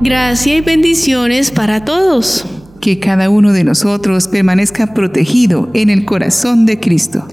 Gracia y bendiciones para todos. Que cada uno de nosotros permanezca protegido en el corazón de Cristo.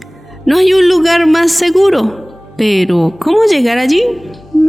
No hay un lugar más seguro, pero ¿cómo llegar allí?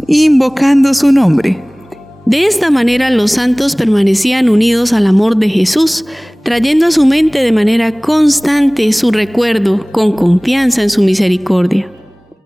Invocando su nombre. De esta manera los santos permanecían unidos al amor de Jesús, trayendo a su mente de manera constante su recuerdo con confianza en su misericordia.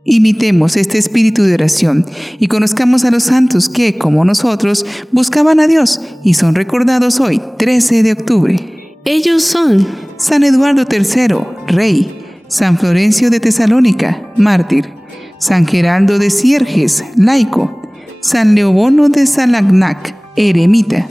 Imitemos este espíritu de oración y conozcamos a los santos que, como nosotros, buscaban a Dios y son recordados hoy, 13 de octubre. Ellos son San Eduardo III, rey, San Florencio de Tesalónica, mártir, San Geraldo de Sierges, laico, San Leobono de Salagnac, eremita,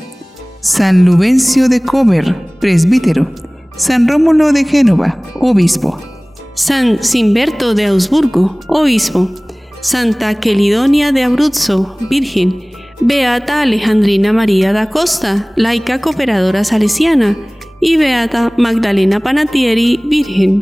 San Lubencio de Cover, presbítero, San Rómulo de Génova, obispo. San Simberto de Augsburgo, obispo, Santa Quelidonia de Abruzzo, virgen, Beata Alejandrina María da Costa, laica cooperadora salesiana, y Beata Magdalena Panatieri, virgen.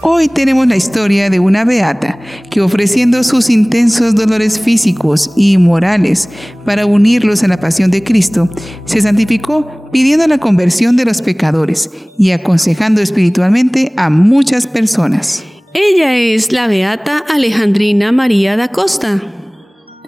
Hoy tenemos la historia de una beata que ofreciendo sus intensos dolores físicos y morales para unirlos a la pasión de Cristo, se santificó pidiendo la conversión de los pecadores y aconsejando espiritualmente a muchas personas. Ella es la beata Alejandrina María da Costa.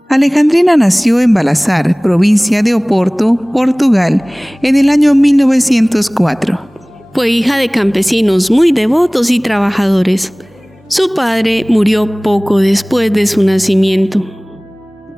Alejandrina nació en Balazar, provincia de Oporto, Portugal, en el año 1904. Fue hija de campesinos muy devotos y trabajadores. Su padre murió poco después de su nacimiento.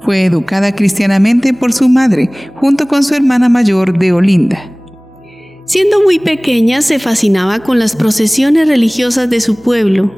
Fue educada cristianamente por su madre, junto con su hermana mayor de Olinda. Siendo muy pequeña se fascinaba con las procesiones religiosas de su pueblo.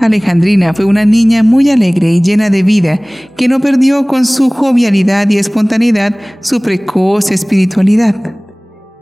Alejandrina fue una niña muy alegre y llena de vida, que no perdió con su jovialidad y espontaneidad su precoz espiritualidad.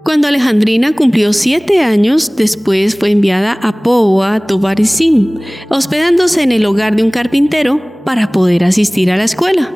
Cuando Alejandrina cumplió siete años, después fue enviada a Poa Tobarisim, hospedándose en el hogar de un carpintero para poder asistir a la escuela.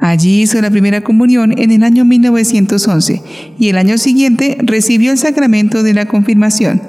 Allí hizo la primera comunión en el año 1911 y el año siguiente recibió el sacramento de la confirmación.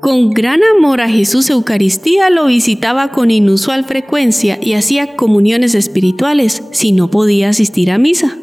Con gran amor a Jesús Eucaristía lo visitaba con inusual frecuencia y hacía comuniones espirituales si no podía asistir a misa.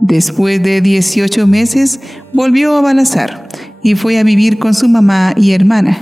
Después de 18 meses, volvió a Balazar y fue a vivir con su mamá y hermana.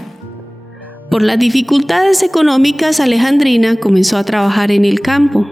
Por las dificultades económicas, Alejandrina comenzó a trabajar en el campo.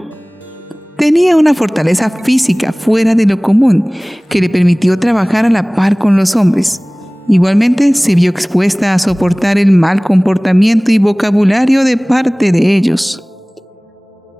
Tenía una fortaleza física fuera de lo común que le permitió trabajar a la par con los hombres. Igualmente se vio expuesta a soportar el mal comportamiento y vocabulario de parte de ellos.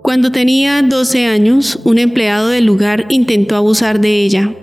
Cuando tenía 12 años, un empleado del lugar intentó abusar de ella,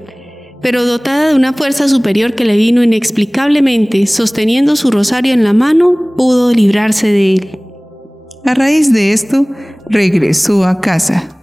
pero dotada de una fuerza superior que le vino inexplicablemente, sosteniendo su rosario en la mano, pudo librarse de él. A raíz de esto, regresó a casa.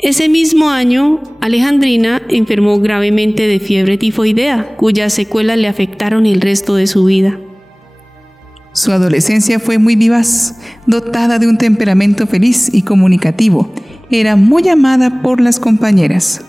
Ese mismo año, Alejandrina enfermó gravemente de fiebre tifoidea, cuyas secuelas le afectaron el resto de su vida. Su adolescencia fue muy vivaz, dotada de un temperamento feliz y comunicativo. Era muy amada por las compañeras.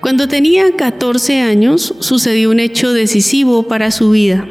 Cuando tenía 14 años sucedió un hecho decisivo para su vida.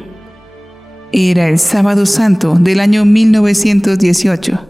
Era el sábado santo del año 1918.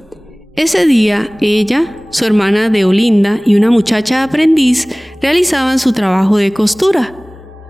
Ese día, ella, su hermana de Olinda y una muchacha aprendiz realizaban su trabajo de costura,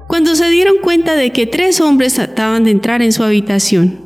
cuando se dieron cuenta de que tres hombres trataban de entrar en su habitación.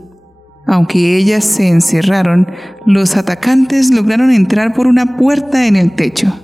Aunque ellas se encerraron, los atacantes lograron entrar por una puerta en el techo.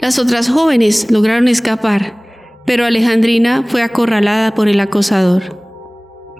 Las otras jóvenes lograron escapar, pero Alejandrina fue acorralada por el acosador.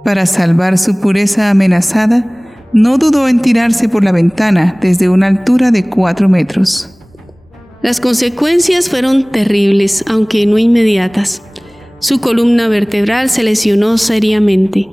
Para salvar su pureza amenazada, no dudó en tirarse por la ventana desde una altura de cuatro metros. Las consecuencias fueron terribles, aunque no inmediatas. Su columna vertebral se lesionó seriamente.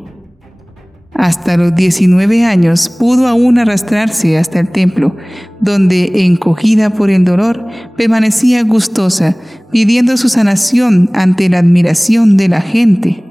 Hasta los 19 años pudo aún arrastrarse hasta el templo, donde, encogida por el dolor, permanecía gustosa, pidiendo su sanación ante la admiración de la gente.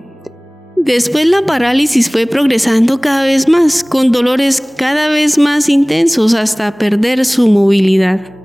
Después la parálisis fue progresando cada vez más, con dolores cada vez más intensos hasta perder su movilidad.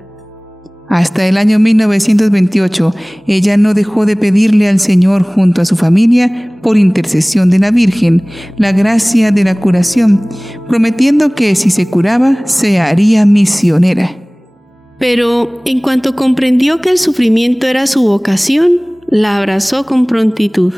Hasta el año 1928, ella no dejó de pedirle al Señor junto a su familia, por intercesión de la Virgen, la gracia de la curación, prometiendo que si se curaba, se haría misionera. Pero en cuanto comprendió que el sufrimiento era su vocación, la abrazó con prontitud.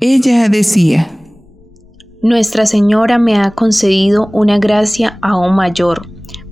Ella decía, Nuestra Señora me ha concedido una gracia aún mayor.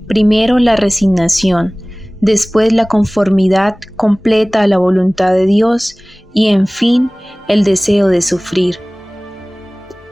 Primero la resignación, después la conformidad completa a la voluntad de Dios y en fin el deseo de sufrir.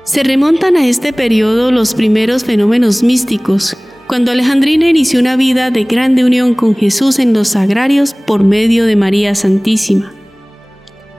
Se remontan a este periodo los primeros fenómenos místicos, cuando Alejandrina inició una vida de grande unión con Jesús en los sagrarios por medio de María Santísima.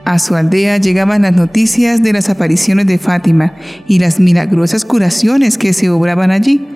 A su aldea llegaban las noticias de las apariciones de Fátima y las milagrosas curaciones que se obraban allí,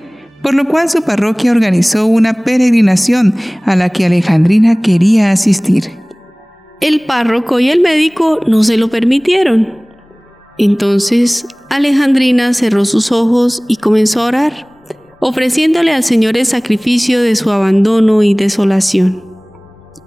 por lo cual su parroquia organizó una peregrinación a la que Alejandrina quería asistir. El párroco y el médico no se lo permitieron. Entonces Alejandrina cerró sus ojos y comenzó a orar ofreciéndole al Señor el sacrificio de su abandono y desolación.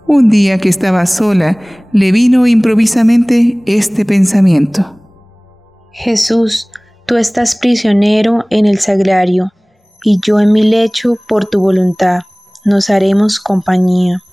Un día que estaba sola, le vino improvisamente este pensamiento. Jesús, tú estás prisionero en el sagrario, y yo en mi lecho por tu voluntad. Nos haremos compañía.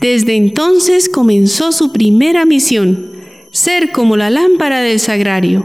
Desde entonces comenzó su primera misión, ser como la lámpara del sagrario,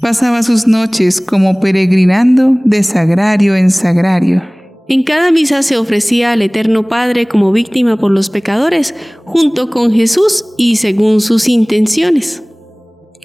Pasaba sus noches como peregrinando de sagrario en sagrario. En cada misa se ofrecía al Eterno Padre como víctima por los pecadores, junto con Jesús y según sus intenciones.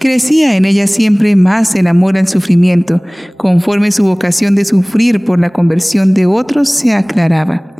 Crecía en ella siempre más el amor al sufrimiento, conforme su vocación de sufrir por la conversión de otros se aclaraba.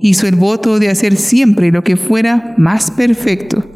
Hizo el voto de hacer siempre lo que fuera más perfecto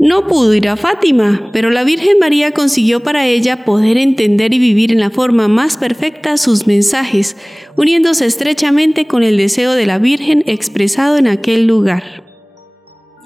no pudo ir a Fátima, pero la Virgen María consiguió para ella poder entender y vivir en la forma más perfecta sus mensajes, uniéndose estrechamente con el deseo de la Virgen expresado en aquel lugar.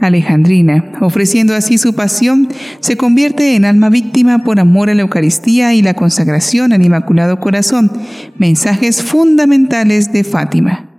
Alejandrina, ofreciendo así su pasión, se convierte en alma víctima por amor a la Eucaristía y la consagración al Inmaculado Corazón, mensajes fundamentales de Fátima.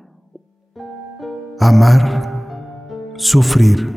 Amar, sufrir,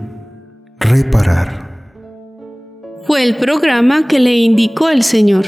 reparar fue el programa que le indicó el Señor.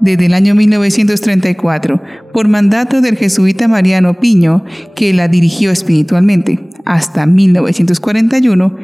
Desde el año 1934, por mandato del jesuita Mariano Piño, que la dirigió espiritualmente, hasta 1941,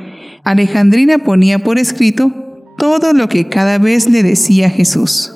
Alejandrina ponía por escrito todo lo que cada vez le decía Jesús.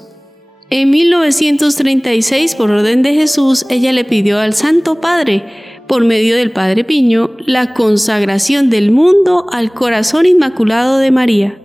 En 1936, por orden de Jesús, ella le pidió al Santo Padre, por medio del Padre Piño, la consagración del mundo al corazón inmaculado de María.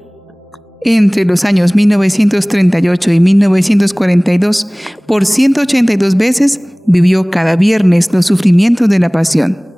Entre los años 1938 y 1942, por 182 veces vivió cada viernes los sufrimientos de la pasión.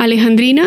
Alejandrina,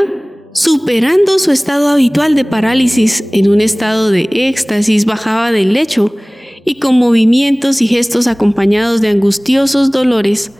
superando su estado habitual de parálisis en un estado de éxtasis, bajaba del lecho y con movimientos y gestos acompañados de angustiosos dolores,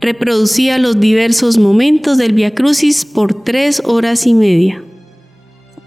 reproducía los diversos momentos del Via Crucis por tres horas y media.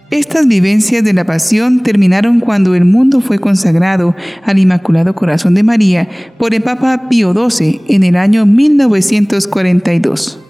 Estas vivencias de la pasión terminaron cuando el mundo fue consagrado al Inmaculado Corazón de María por el Papa Pío XII en el año 1942.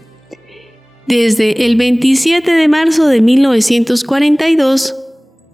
Desde el 27 de marzo de 1942,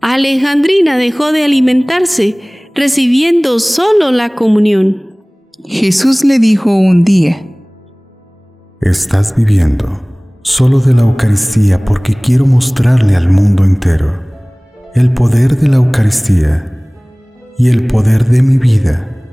Alejandrina dejó de alimentarse, recibiendo solo la comunión. Jesús le dijo un día, Estás viviendo solo de la Eucaristía porque quiero mostrarle al mundo entero el poder de la Eucaristía y el poder de mi vida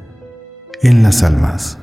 en las almas.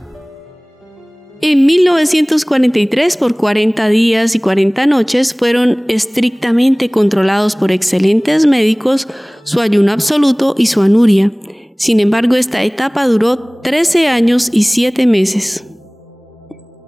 En 1943, por 40 días y 40 noches, fueron estrictamente controlados por excelentes médicos su ayuno absoluto y su anuria. Sin embargo, esta etapa duró 13 años y 7 meses.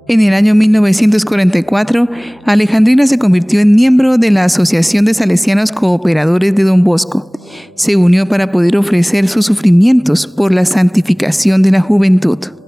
En el año 1944, Alejandrina se convirtió en miembro de la Asociación de Salesianos Cooperadores de Don Bosco. Se unió para poder ofrecer sus sufrimientos por la santificación de la juventud.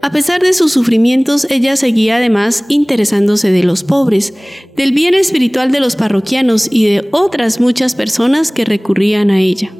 A pesar de sus sufrimientos, ella seguía además interesándose de los pobres, del bien espiritual de los parroquianos y de otras muchas personas que recurrían a ella.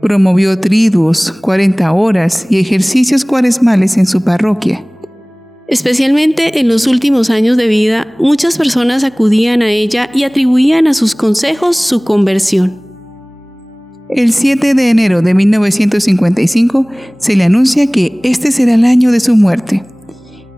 Promovió triduos, 40 horas y ejercicios cuaresmales en su parroquia. Especialmente en los últimos años de vida, muchas personas acudían a ella y atribuían a sus consejos su conversión. El 7 de enero de 1955 se le anuncia que este será el año de su muerte.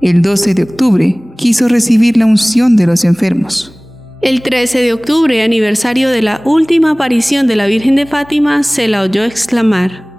El 12 de octubre quiso recibir la unción de los enfermos. El 13 de octubre, aniversario de la última aparición de la Virgen de Fátima, se la oyó exclamar,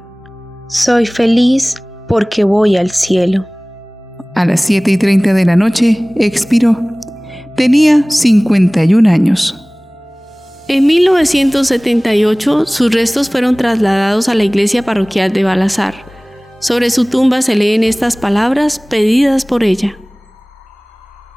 Soy feliz porque voy al cielo. A las 7 y 30 de la noche expiró. Tenía 51 años. En 1978, sus restos fueron trasladados a la iglesia parroquial de Balazar. Sobre su tumba se leen estas palabras pedidas por ella.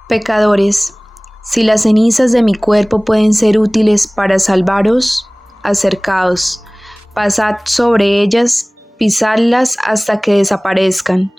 Pecadores, si las cenizas de mi cuerpo pueden ser útiles para salvaros, acercaos, pasad sobre ellas, pisadlas hasta que desaparezcan,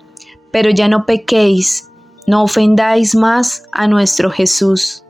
pero ya no pequéis, no ofendáis más a nuestro Jesús.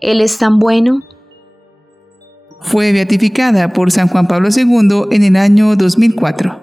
Él es tan bueno. Fue beatificada por San Juan Pablo II en el año 2004.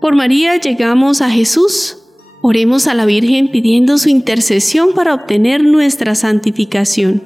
Por María llegamos a Jesús Oremos a la Virgen pidiendo su intercesión para obtener nuestra santificación.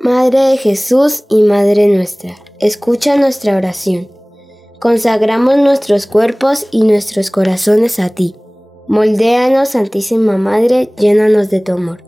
Madre de Jesús y Madre nuestra, escucha nuestra oración. Consagramos nuestros cuerpos y nuestros corazones a ti. Moldéanos, Santísima Madre, llénanos de tu amor.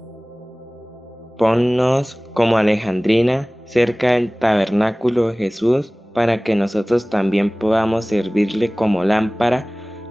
Ponnos como Alejandrina cerca del tabernáculo de Jesús para que nosotros también podamos servirle como lámpara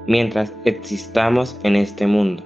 mientras existamos en este mundo.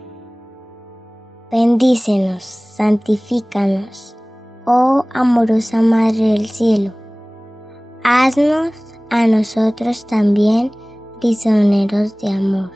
Bendícenos, santifícanos, oh amorosa Madre del Cielo. Haznos a nosotros también prisioneros de amor.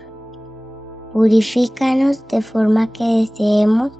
Purifícanos de forma que deseemos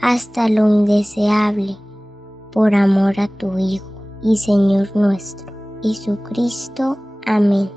hasta lo indeseable, por amor a tu Hijo y Señor nuestro, Jesucristo. Amén.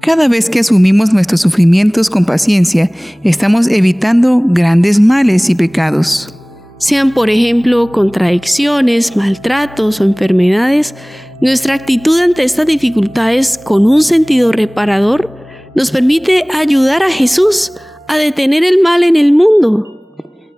Cada vez que asumimos nuestros sufrimientos con paciencia, estamos evitando grandes males y pecados. Sean, por ejemplo, contradicciones, maltratos o enfermedades, nuestra actitud ante estas dificultades con un sentido reparador nos permite ayudar a Jesús a detener el mal en el mundo.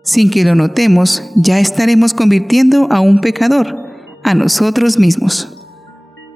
Sin que lo notemos, ya estaremos convirtiendo a un pecador, a nosotros mismos.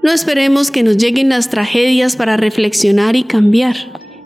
No esperemos que nos lleguen las tragedias para reflexionar y cambiar.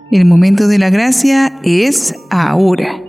El momento de la gracia es ahora.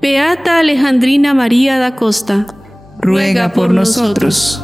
Beata Alejandrina María da Costa, ruega por nosotros.